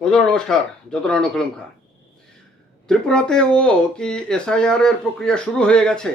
বন্ধুরা নমস্কার, যতনারায়ণ কলম খা ত্রিপুরাতেও কি এসআইআর এর প্রক্রিয়া শুরু হয়ে গেছে?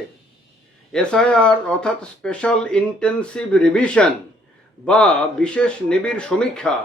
এসআইআর অর্থাৎ স্পেশাল ইন্টেন্সিভ রিভিশন বা বিশেষ নিবিড় সমীক্ষা,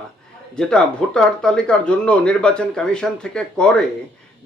যেটা ভোটার তালিকার জন্য নির্বাচন কমিশন থেকে করে,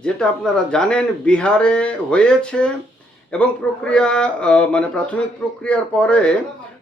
যেটা আপনারা জানেন বিহারে হয়েছে এবং প্রক্রিয়া মানে প্রাথমিক প্রক্রিয়ার পরে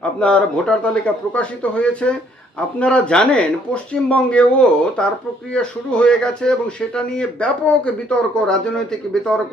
আপনার ভোটার তালিকা প্রকাশিত হয়েছে। আপনারা জানেন, পশ্চিমবঙ্গেও তার প্রক্রিয়া শুরু হয়ে গেছে এবং সেটা নিয়ে ব্যাপক বিতর্ক, রাজনৈতিক বিতর্ক,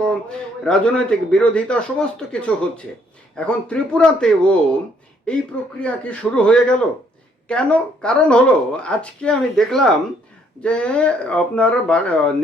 রাজনৈতিক বিরোধিতা, সমস্ত কিছু হচ্ছে। এখন ত্রিপুরাতেও এই প্রক্রিয়া কি শুরু হয়ে গেল? কেন? কারণ হলো, আজকে আমি দেখলাম যে আপনার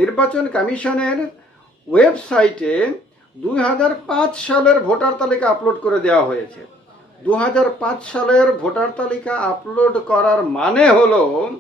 নির্বাচন কমিশনের ওয়েবসাইটে দুই হাজার পাঁচ সালের ভোটার তালিকা আপলোড করে দেওয়া হয়েছে। দু হাজার পাঁচ সালের ভোটার তালিকা আপলোড করার মানে হলো,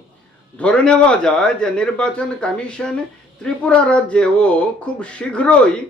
ধরে নেওয়া যায় যে নির্বাচন কমিশন ত্রিপুরা রাজ্যেও খুব শীঘ্রই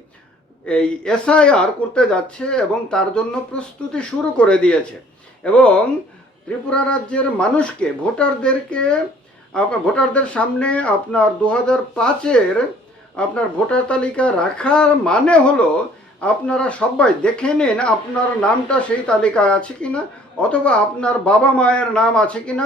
এই এসআইআর করতে যাচ্ছে এবং তার জন্য প্রস্তুতি শুরু করে দিয়েছে। এবং ত্রিপুরা রাজ্যের মানুষকে, ভোটারদেরকে আপ- ভোটারদের সামনে আপনার দু হাজার পাঁচের আপনার ভোটার তালিকা রাখার মানে হলো আপনারা সবাই দেখে নিন আপনার নামটা সেই তালিকায় আছে কিনা, অথবা আপনার বাবা মায়ের নাম আছে কিনা।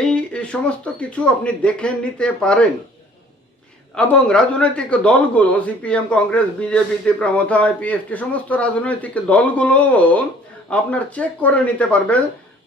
এই এই সমস্ত কিছু আপনি দেখে নিতে পারেন। এবং রাজনৈতিক দলগুলো, CPM, Congress, BJP Tipra Motha IPFT সমস্ত রাজনৈতিক দলগুলো আপনার চেক করে নিতে পারবে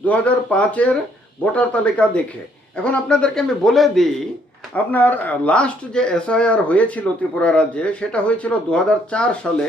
দু হাজার পাঁচের ভোটার তালিকা দেখে। এখন আপনাদেরকে আমি বলে দিই, আপনার লাস্ট যে এসআইআর হয়েছিল ত্রিপুরা রাজ্যে, সেটা হয়েছিল দু হাজার চার সালে।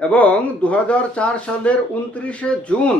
এবং দু হাজার চার সালের উনত্রিশে জুন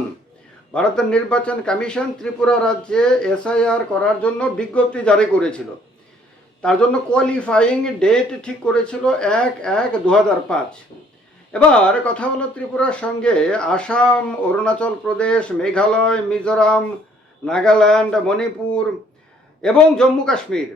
ভারতের নির্বাচন কমিশন ত্রিপুরা রাজ্যে এসআইআর করার জন্য বিজ্ঞপ্তি জারি করেছিল। তার জন্য কোয়ালিফাইং ডেট ঠিক করেছিল এক এক দু এবার কথা হলো ত্রিপুরার সঙ্গে আসাম, অরুণাচল প্রদেশ, মেঘালয়, মিজোরাম, নাগাল্যান্ড, মণিপুর এবং জম্মু কাশ্মীর।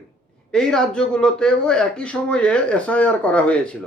এই রাজ্যগুলোতেও একই সময়ে এসআইআর করা হয়েছিল।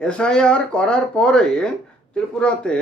এসআইআর করার পরে ত্রিপুরাতে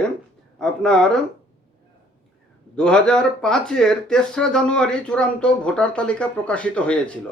আপনার দু হাজার পাঁচের তেসরা জানুয়ারি চূড়ান্ত ভোটার তালিকা প্রকাশিত হয়েছিল।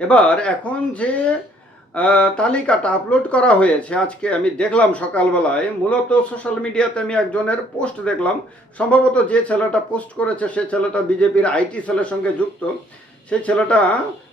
এবার এখন যে তালিকাটা আপলোড করা হয়েছে, আজকে আমি দেখলাম সকালবেলায়, মূলত সোশ্যাল মিডিয়াতে আমি একজনের পোস্ট দেখলাম। সম্ভবত যে ছেলেটা পোস্ট করেছে, সে ছেলেটা বিজেপির আইটি সেলের সঙ্গে যুক্ত। সেই ছেলেটা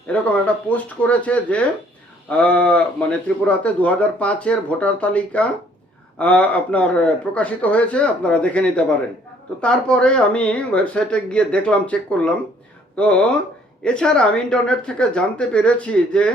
এরকম একটা পোস্ট করেছে যে মানে ত্রিপুরাতে দু হাজার পাঁচের ভোটার তালিকা আপনার প্রকাশিত হয়েছে, আপনারা দেখে নিতে পারেন। তো তারপরে আমি ওয়েবসাইটে গিয়ে দেখলাম, চেক করলাম। তো এছাড়া আমি ইন্টারনেট থেকে জানতে পেরেছি যে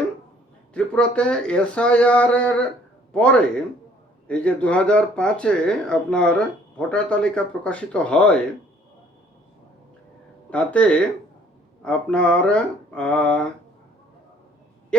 ত্রিপুরাতে এসআইআর এর পরে এই যে দু হাজার পাঁচে আপনার ভোটার তালিকা প্রকাশিত হয়, তাতে আপনার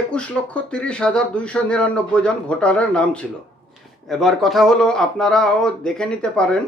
একুশ লক্ষ তিরিশ হাজার দুইশো নিরানব্বই জন ভোটারের নাম ছিল। এবার কথা হলো, আপনারাও দেখে নিতে পারেন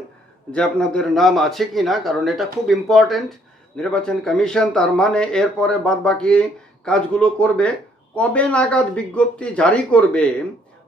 যে আপনাদের নাম আছে কি না, কারণ এটা খুব ইম্পর্টেন্ট নির্বাচন কমিশন তার মানে এরপরে বাদ বাকি কাজগুলো করবে। কবে নাগাদ বিজ্ঞপ্তি জারি করবে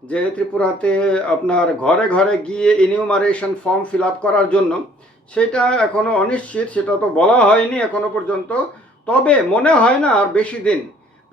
যে ত্রিপুরাতে আপনার ঘরে ঘরে গিয়ে ইনিউমারেশন ফর্ম ফিল করার জন্য, সেটা এখনও অনিশ্চিত, সেটা তো বলা হয়নি এখনও পর্যন্ত। তবে মনে হয় না আর বেশি দিন।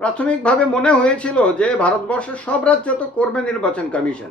প্রাথমিকভাবে মনে হয়েছিল যে ভারতবর্ষের সব রাজ্যে তো করবে নির্বাচন কমিশন।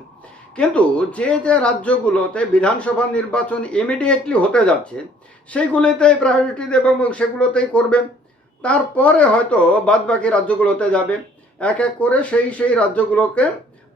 কিন্তু যে যে রাজ্যগুলোতে বিধানসভা নির্বাচন ইমিডিয়েটলি হতে যাচ্ছে, সেইগুলিতেই প্রায়োরিটি দেবে এবং সেগুলোতেই করবে। তারপরে হয়তো বাদবাকি রাজ্যগুলোতে যাবে। এক এক করে সেই সেই রাজ্যগুলোকে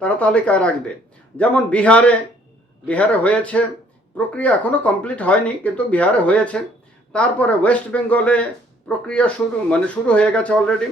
তারা তালিকায় রাখবে। যেমন বিহারে বিহারে হয়েছে, প্রক্রিয়া এখনও কমপ্লিট হয়নি, কিন্তু বিহারে হয়েছে। তারপরে ওয়েস্ট বেঙ্গলে প্রক্রিয়া শুরু মানে শুরু হয়ে গেছে অলরেডি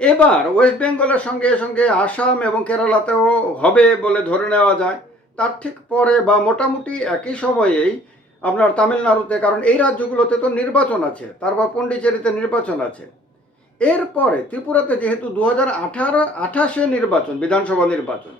এবার ওয়েস্ট বেঙ্গলের সঙ্গে সঙ্গে আসাম এবং কেরালাতেও হবে বলে ধরে নেওয়া যায়। তার ঠিক পরে বা মোটামুটি একই সময়েই আপনার তামিলনাড়ুতে, কারণ এই রাজ্যগুলোতে তো নির্বাচন আছে তারপর পন্ডিচেরিতে নির্বাচন আছে। এরপরে ত্রিপুরাতে যেহেতু দু হাজার আঠাশে নির্বাচন, বিধানসভা নির্বাচন,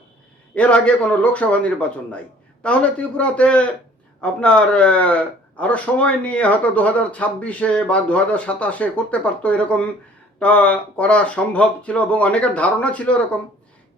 এর আগে কোনো লোকসভা নির্বাচন নাই। তাহলে ত্রিপুরাতে আপনার আরও সময় নিয়ে হয়তো দু হাজার ছাব্বিশে বা দু হাজার সাতাশে করতে পারতো এরকম করা সম্ভব ছিল এবং অনেকের ধারণা ছিল এরকম।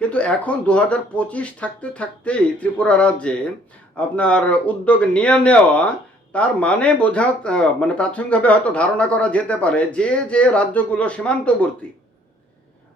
কিন্তু এখন দু হাজার পঁচিশ থাকতে থাকতেই ত্রিপুরা রাজ্যে আপনার উদ্যোগ নিয়ে নেওয়া, তার মানে বোঝা মানে প্রাথমিকভাবে হয়তো ধারণা করা যেতে পারে যে যে রাজ্যগুলো সীমান্তবর্তী।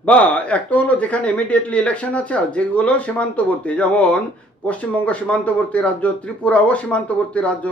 বা একটা হলো যেখানে ইমিডিয়েটলি ইলেকশন আছে আর যেগুলো সীমান্তবর্তী, যেমন পশ্চিমবঙ্গ সীমান্তবর্তী রাজ্য, ত্রিপুরাও সীমান্তবর্তী রাজ্য।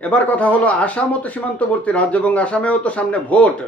এবার কথা হলো আসামও তো সীমান্তবর্তী রাজ্য এবং আসামেও তো সামনে ভোট।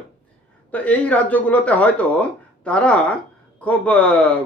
তো এই রাজ্যগুলোতে হয়তো তারা খুব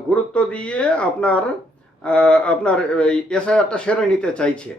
গুরুত্ব দিয়ে আপনার আপনার এই এসআইআরটা সেরে নিতে চাইছে।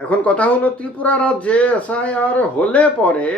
এখন কথা হলো ত্রিপুরা রাজ্যে এসআইআর হলে পরে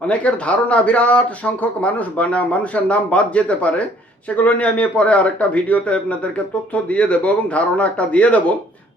অনেকের ধারণা বিরাট সংখ্যক মানুষ বানা মানুষের নাম বাদ যেতে পারে। সেগুলো নিয়ে আমি পরে আরেকটা ভিডিওতে আপনাদেরকে তথ্য দিয়ে দেবো এবং ধারণা একটা দিয়ে দেবো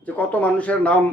যে কত মানুষের নাম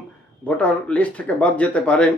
ভোটার লিস্ট থেকে বাদ যেতে পারে।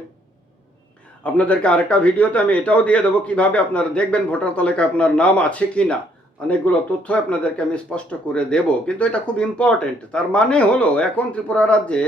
আপনাদেরকে আরেকটা ভিডিওতে আমি এটাও দিয়ে দেবো কীভাবে আপনারা দেখবেন ভোটার তালিকায় আপনার নাম আছে কি না অনেকগুলো তথ্য আপনাদেরকে আমি স্পষ্ট করে দেব। কিন্তু এটা খুব ইম্পর্টেন্ট তার মানে হলো, এখন ত্রিপুরা রাজ্যে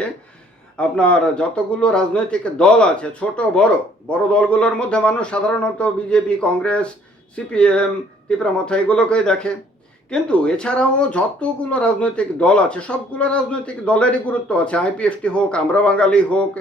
আপনার যতগুলো রাজনৈতিক দল আছে, ছোট, বড় বড় দলগুলোর মধ্যে মানুষ সাধারণত বিজেপি, কংগ্রেস, সিপিএম, ত্রিপুরা মাথা এগুলোকেই দেখে। কিন্তু এছাড়াও যতগুলো রাজনৈতিক দল আছে, সবগুলো রাজনৈতিক দলেরই গুরুত্ব আছে। আইপিএফটি হোক, আমরা বাঙালি হোক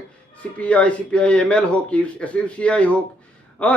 সিপিআই সিপিআই এমএল হোক এসইউসিআই হোক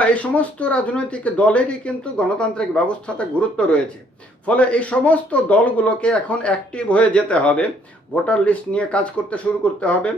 এই সমস্ত রাজনৈতিক দলেরই কিন্তু গণতান্ত্রিক ব্যবস্থাতে গুরুত্ব রয়েছে। ফলে এই সমস্ত দলগুলোকে এখন অ্যাক্টিভ হয়ে যেতে হবে, ভোটার লিস্ট নিয়ে কাজ করতে শুরু করতে হবে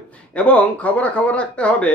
এবং খবরাখবর রাখতে হবে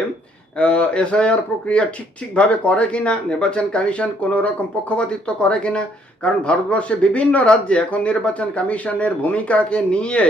এসআইআর প্রক্রিয়া ঠিক ঠিকভাবে করে কিনা, নির্বাচন কমিশন কোনো রকম পক্ষপাতিত্ব করে কি না কারণ ভারতবর্ষে বিভিন্ন রাজ্যে এখন নির্বাচন কমিশনের ভূমিকাকে নিয়ে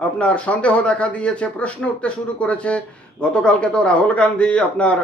আপনার সন্দেহ দেখা দিয়েছে, প্রশ্ন উঠতে শুরু করেছে। গতকালকে তো রাহুল গান্ধী আপনার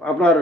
আপনার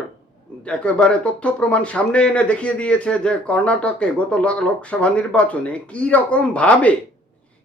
একেবারে তথ্য প্রমাণ সামনে এনে দেখিয়ে দিয়েছে যে কর্ণাটকে গত লোকসভা নির্বাচনে কী রকমভাবে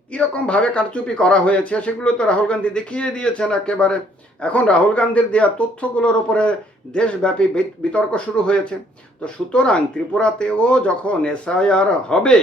কীরকমভাবে কারচুপি করা হয়েছে সেগুলো তো রাহুল গান্ধী দেখিয়ে দিয়েছেন একেবারে। এখন রাহুল গান্ধীর দেওয়া তথ্যগুলোর ওপরে দেশব্যাপী বিত- বিতর্ক শুরু হয়েছে। তো সুতরাং ত্রিপুরাতেও যখন এসআইআর হবে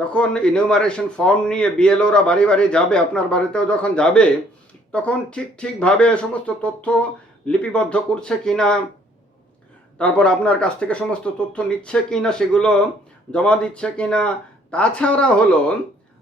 যখন ইনিউমারেশন ফর্ম নিয়ে বিএলওরা বাড়ি বাড়ি যাবে, আপনার বাড়িতেও যখন যাবে, তখন ঠিক ঠিকভাবে সমস্ত তথ্য লিপিবদ্ধ করছে কি না তারপর আপনার কাছ থেকে সমস্ত তথ্য নিচ্ছে কিনা, সেগুলো জমা দিচ্ছে কি না তাছাড়া হলো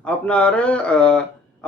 আপনার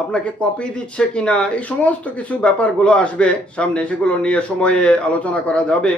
আপনাকে কপি দিচ্ছে কি না এই সমস্ত কিছু ব্যাপারগুলো আসবে সামনে, সেগুলো নিয়ে সময়ে আলোচনা করা যাবে।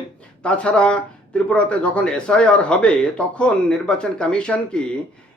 তাছাড়া ত্রিপুরাতে যখন এসআইআর হবে, তখন নির্বাচন কমিশন কি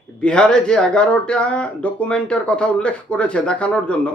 বিহারে যে এগারোটা ডকুমেন্টের কথা উল্লেখ করেছে দেখানোর জন্য,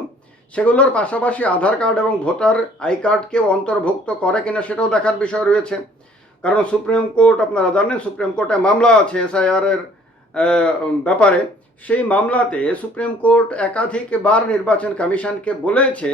সেগুলোর পাশাপাশি আধার কার্ড এবং ভোটার আই কার্ডকেও অন্তর্ভুক্ত করে কিনা সেটাও দেখার বিষয় রয়েছে। কারণ সুপ্রিম কোর্ট, আপনারা জানেন, সুপ্রিম কোর্টে মামলা আছে এসআইআর এর ব্যাপারে। সেই মামলাতে সুপ্রিম কোর্ট একাধিকবার নির্বাচন কমিশনকে বলেছে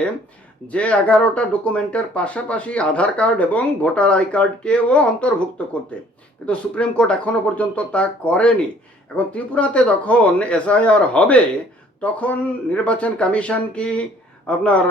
যে এগারোটা ডকুমেন্টের পাশাপাশি আধার কার্ড এবং ভোটার আই কার্ডকেও অন্তর্ভুক্ত করতে। কিন্তু সুপ্রিম কোর্ট এখনও পর্যন্ত তা করেনি। এখন ত্রিপুরাতে যখন এসআইআর হবে, তখন নির্বাচন কমিশন কি আপনার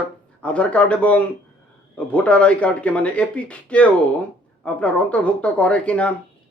আধার কার্ড এবং ভোটার আই কার্ডকে মানে এপিককেও আপনার অন্তর্ভুক্ত করে কিনা,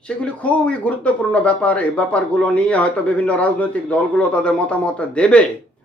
সেগুলি খুবই গুরুত্বপূর্ণ ব্যাপার। এই ব্যাপারগুলো নিয়ে হয়তো বিভিন্ন রাজনৈতিক দলগুলো তাদের মতামত দেবে।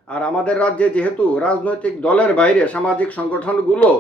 আর আমাদের রাজ্যে যেহেতু রাজনৈতিক দলের বাইরে সামাজিক সংগঠনগুলো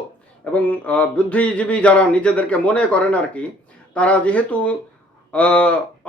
এবং বুদ্ধিজীবী যারা নিজেদেরকে মনে করেন আর কি, তারা যেহেতু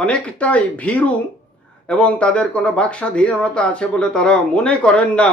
অনেকটাই ভীরু এবং তাদের কোনো বাকস্বাধীনতা আছে বলে তারা মনে করেন না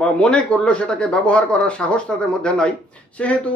বা মনে করলেও সেটাকে ব্যবহার করার সাহস তাদের মধ্যে নাই। সেহেতু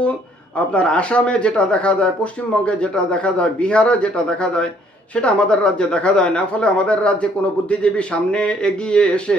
আপনার আসামে যেটা দেখা যায়, পশ্চিমবঙ্গে যেটা দেখা যায়, বিহারে যেটা দেখা যায়, সেটা আমাদের রাজ্যে দেখা যায় না। ফলে আমাদের রাজ্যে কোনো বুদ্ধিজীবী সামনে এগিয়ে এসে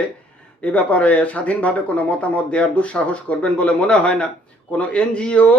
এ ব্যাপারে স্বাধীনভাবে কোনো মতামত দেওয়ার দুঃসাহস করবেন বলে মনে হয় না। কোনো এনজিও,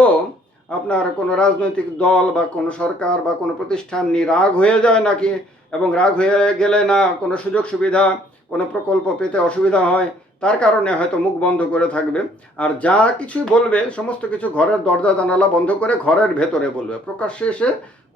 আপনার কোনো রাজনৈতিক দল বা কোনো সরকার বা কোনো প্রতিষ্ঠান নিয়ে রাগ হয়ে যায় নাকি? এবং রাগ হয়ে গেলে না কোনো সুযোগ সুবিধা, কোনো প্রকল্প পেতে অসুবিধা হয়? তার কারণে হয়তো মুখ বন্ধ করে থাকবে। আর যা কিছুই বলবে, সমস্ত কিছু ঘরের দরজা জানালা বন্ধ করে ঘরের ভেতরে বলবে। প্রকাশ্যে এসে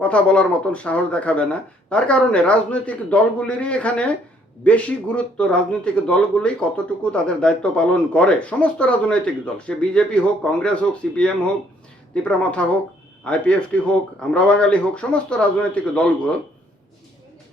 কথা বলার মতন সাহস দেখাবে না। তার কারণে রাজনৈতিক দলগুলিরই এখানে বেশি গুরুত্ব রাজনৈতিক দলগুলি কতটুকু তাদের দায়িত্ব পালন করে, সমস্ত রাজনৈতিক দল, সে বিজেপি হোক, কংগ্রেস হোক সিপিএম হোক, ত্রিপুরা মাথা হোক আইপিএফটি হোক, আমরা বাঙালি হোক, সমস্ত রাজনৈতিক দলগুলো,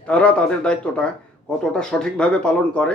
তারা তাদের দায়িত্বটা কতটা সঠিকভাবে পালন করে,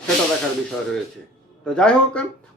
সেটা দেখার বিষয় রয়েছে। তো যাই হোক,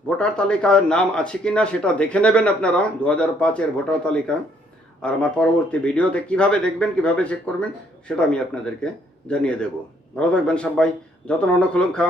ভোটার তালিকায় নাম আছে কি না সেটা দেখে নেবেন আপনারা দু হাজার পাঁচের ভোটার তালিকা। আর আমার পরবর্তী ভিডিওতে কীভাবে দেখবেন, কীভাবে চেক করবেন, সেটা আমি আপনাদেরকে জানিয়ে দেব। ভালো থাকবেন সবাই যতন খা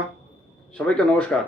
সবাইকে নমস্কার।